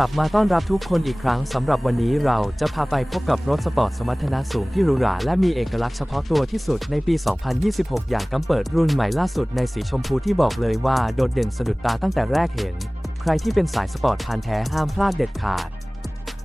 ลับมาต้อนรับทุกคนอีกครั้งสำหรับวันนี้เราจะพาไปพบกับรถสปอร์ตสมรรถนะสูงที่หรูหราและมีเอกลักษณ์เฉพาะตัวที่สุดในปี 2026 อย่างกำเปิดรุ่นใหม่ล่าสุดในสีชมพูที่บอกเลยว่าโดดเด่นสะดุดตาตั้งแต่แรกเห็น ใครที่เป็นสายสปอร์ตพันแท้ห้ามพลาดเด็ดขาด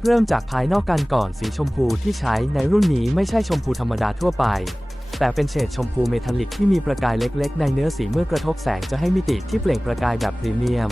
เริ่มจากภายนอกกันก่อนสีชมพูที่ใช้ในรุ่นนี้ไม่ใช่ชมพูธรรมดาทั่วไป แต่เป็นเฉดชมพูเมทัลลิกที่มีประกายเล็ก ๆ ในเนื้อสีเมื่อกระทบแสงจะให้มิติที่เปล่งประกายแบบพรีเมียม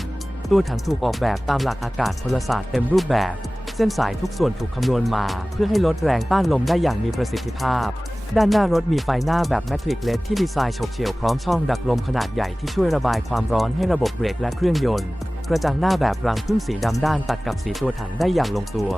ตัวถังถูกออกแบบตามหลักอากาศพลศาสตร์เต็มรูปแบบ เส้นสายทุกส่วนถูกคำนวณมา เพื่อให้ลดแรงต้านลมได้อย่างมีประสิทธิภาพ ด้านหน้ารถมีไฟหน้าแบบแมทริกเลสที่ดีไซน์ฉกเฉี่ยวพร้อมช่องดักลมขนาดใหญ่ที่ช่วยระบายความร้อนให้ระบบเบรกและเครื่องยนต์ กระจังหน้าแบบรังพึ่งสีดำด้านตัดกับสีตัวถังได้อย่างลงตัว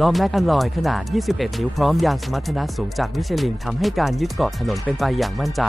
ล้อแม็กอันลอยขนาด 21 นิ้วพร้อมยางสมรรถนะสูงจากมิชลินทำให้การยึดเกาะถนนเป็นไปอย่างมั่นใจ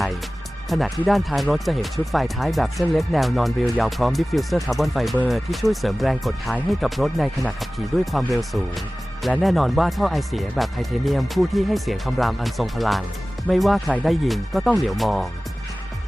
ขณะที่ด้านท้ายรถจะเห็นชุดไฟท้ายแบบเส้นเล็กแนวนอนเรียวยาวพร้อมดิฟฟิวเซอร์คาร์บอนไฟเบอร์ที่ช่วยเสริมแรงกดท้ายให้กับรถในขณะขับขี่ด้วยความเร็วสูง และแน่นอนว่าท่อไอเสียแบบไทเทเนียมผู้ที่ให้เสียงคำรามอันทรงพลัง ไม่ว่าใครได้ยินก็ต้องเหลียวมอง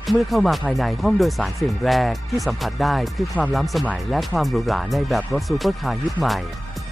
เมื่อเข้ามาภายในห้องโดยสารสิ่งแรกที่สัมผัสได้คือความล้ำสมัยและความหรูหราในแบบรถซูเปอร์คาร์ยุคใหม่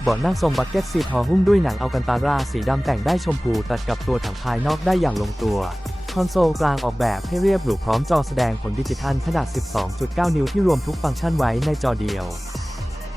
เบาะนั่งทรงบักเก็ตซีทอหุ้มด้วยหนังอัลกันตาราสีดำแต่งได้ชมพูตัดกับตัวถังภายนอกได้อย่างลงตัว คอนโซลกลางออกแบบให้เรียบหรูพร้อมจอแสดงผลดิจิทัลขนาด 12.9 นิ้วที่รวมทุกฟังก์ชันไว้ในจอเดียว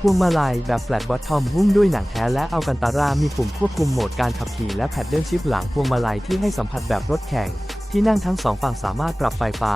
พวงมาลัยแบบ flat bottom หุ้มด้วยหนังแท้และอัลกันตารามีปุ่มควบคุมโหมดการขับขี่และแพดเดิลชิปหลังพวงมาลัยที่ให้สัมผัสแบบรถแข่ง ที่นั่งทั้งสองฝั่งสามารถปรับไฟฟ้า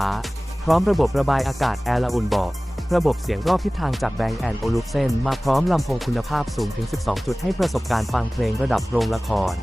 พร้อมระบบระบายอากาศแอร์ละอุ่นเบาะระบบเสียงรอบทิศทางจากแบงแอนโอลูเซนมาพร้อมลำโพงคุณภาพสูงถึง 12 จุดให้ประสบการณ์ฟังเพลงระดับโรงละคร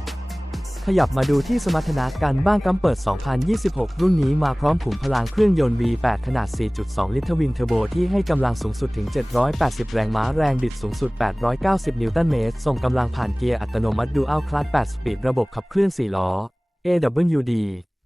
ขยับมาดูที่สมรรถนะกันบ้างกำเปิด 2026 รุ่นนี้มาพร้อมขุมพลังเครื่องยนต์ V8 ขนาด 4.2 ลิตรวินเทอร์โบที่ให้กำลังสูงสุดถึง 780 แรงม้าแรงบิดสูงสุด 890 นิวตันเมตร ส่งกำลังผ่านเกียร์อัตโนมัติดูอัลคลัต8สปีดระบบขับเคลื่อน 4 ล้อ AWD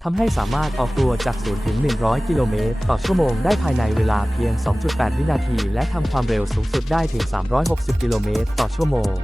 ทำให้สามารถออกตัวจาก 0 ถึง 100 กิโลเมตร ต่อชั่วโมงได้ภายในเวลาเพียง 2.8 วินาที และทำความเร็วสูงสุดได้ถึง 360 กิโลเมตร ต่อชั่วโมง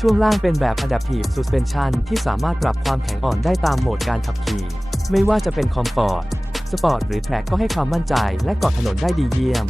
ช่วงล่างเป็นแบบ Adaptive Suspension ที่สามารถปรับความแข็งอ่อนได้ตามโหมดการขับขี่ ไม่ว่าจะเป็น Comfort Sport หรือ Track ก็ให้ความมั่นใจและเกาะถนนได้ดีเยี่ยม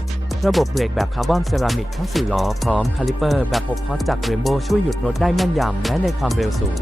ระบบเบรกแบบคาร์บอนเซรามิกทั้ง 4 ล้อ พร้อมคาลิเปอร์แบบ6พอตจาก Rainbow ช่วยหยุดรถได้แม่นยำและในความเร็วสูง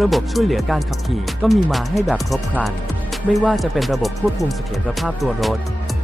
ระบบช่วยเหลือการขับขี่ก็มีมาให้แบบครบครัน ไม่ว่าจะเป็นระบบควบคุมเสถียรภาพตัวรถ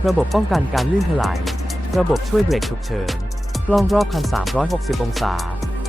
ระบบป้องกันการลื่นถลาย ระบบช่วยเบรกฉุกเฉิน กล้องรอบคัน 360 องศา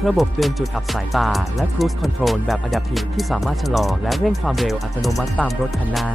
ระบบเตือนจุดอับสายตา และ Cruise Control แบบ Adaptive ที่สามารถชะลอและเร่งความเร็วอัตโนมัติตามรถคันหน้า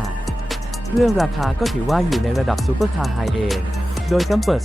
เรื่องราคาก็ถือว่าอยู่ในระดับซูเปอร์คาร์ไฮเอนโดยกำเปิด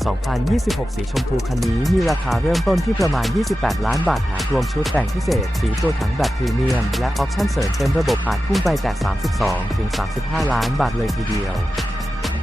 2026 สีชมพูคันนี้มีราคาเริ่มต้นที่ประมาณ 28 ล้านบาทหากรวมชุดแต่งพิเศษ สีตัวถังแบบพรีเมียม และออปชั่นเสริมเต็มระบบอาจพุ่งไปแต่ 32 ถึง 35 ล้านบาทเลยทีเดียว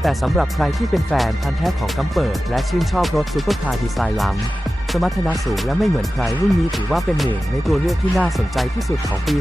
แต่สำหรับใครที่เป็นแฟนพันธุ์แท้ของกัมเปิด และชื่นชอบรถซูเปอร์คาร์ดีไซน์ล้ำ มรรถนะสูงและไม่เหมือนใครรุ่นนี้ถือว่าเป็นหนึ่งในตัวเลือกที่น่าสนใจที่สุดของปี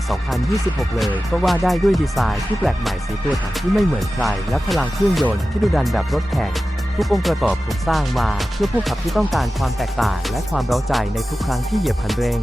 2026 เลยก็ว่าได้ด้วยดีไซน์ที่แปลกใหม่สีตัวถังที่ไม่เหมือนใคร และพลังเครื่องยนต์ที่ดุดันแบบรถแข่งทุกองค์ประกอบถูกสร้างมา เพื่อผู้ขับที่ต้องการความแตกต่าง และความเร้าใจในทุกครั้งที่เหยียบคันเร่ง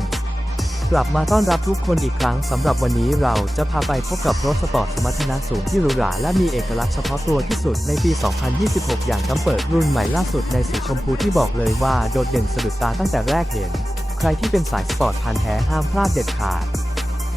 กลับมาต้อนรับทุกคนอีกครั้งสำหรับวันนี้เราจะพาไปพบกับรถสปอร์ตสมรรถนะสูงที่หรูหราและมีเอกลักษณ์เฉพาะตัวที่สุดในปี 2026 อย่างกำเปิดรุ่นใหม่ล่าสุดในสีชมพูที่บอกเลยว่าโดดเด่นสะดุดตาตั้งแต่แรกเห็น ใครที่เป็นสายสปอร์ตพันแท้ห้ามพลาดเด็ดขาด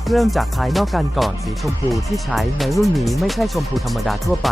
เริ่มจากภายนอกกันก่อนสีชมพูที่ใช้ในรุ่นนี้ไม่ใช่ชมพูธรรมดาทั่วไป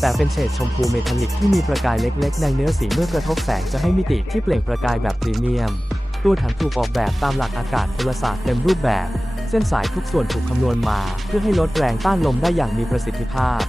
แต่เป็นเฉดชมพูเมทัลลิกที่มีประกายเล็กๆ ในเนื้อสีเมื่อกระทบแสงจะให้มิติที่เปล่งประกายแบบพรีเมียม ตัวถังถูกออกแบบตามหลักอากาศพลศาสตร์เต็มรูปแบบ เส้นสายทุกส่วนถูกคำนวณมา เพื่อให้ลดแรงต้านลมได้อย่างมีประสิทธิภาพ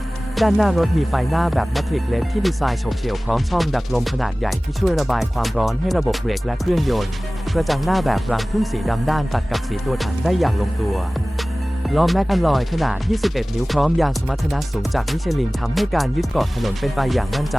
ด้านหน้ารถมีไฟหน้าแบบแมทริกเลสที่ดีไซน์โฉบเฉี่ยวพร้อมช่องดักลมขนาดใหญ่ที่ช่วยระบายความร้อนให้ระบบเบรกและเครื่องยนต์ กระจังหน้าแบบรังพึ่งสีดำด้านตัดกับสีตัวถังได้อย่างลงตัวล้อแม็กอันลอยขนาด 21 นิ้วพร้อมยางสมรรถนะสูงจากมิชลินทำให้การยึดเกาะถนนเป็นไปอย่างมั่นใจ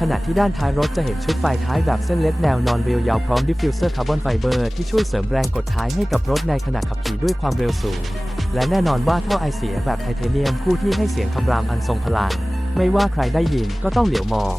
ขณะที่ด้านท้ายรถจะเห็นชุดไฟท้ายแบบเส้นเล็กแนวนอนเรียวยาวพร้อมดิฟฟิวเซอร์คาร์บอนไฟเบอร์ที่ช่วยเสริมแรงกดท้ายให้กับรถในขณะขับขี่ด้วยความเร็วสูง และแน่นอนว่าท่อไอเสียแบบไทเทเนียมผู้ที่ให้เสียงคำรามอันทรงพลัง ไม่ว่าใครได้ยินก็ต้องเหลียวมอง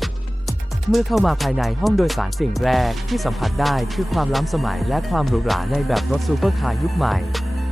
เมื่อเข้ามาภายในห้องโดยสารสิ่งแรกที่สัมผัสได้คือความล้ำสมัยและความหรูหราในแบบรถซูเปอร์คาร์ยุคใหม่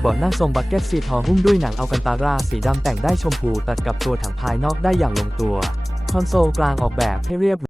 เบาะนั่งทรงบักเก็ตซีทอหุ้มด้วยหนังอัลกันตาราสีดำแต่งได้ชมพูตัดกับตัวถังภายนอกได้อย่างลงตัว อนโซลกลางออกแบบให้เรียบ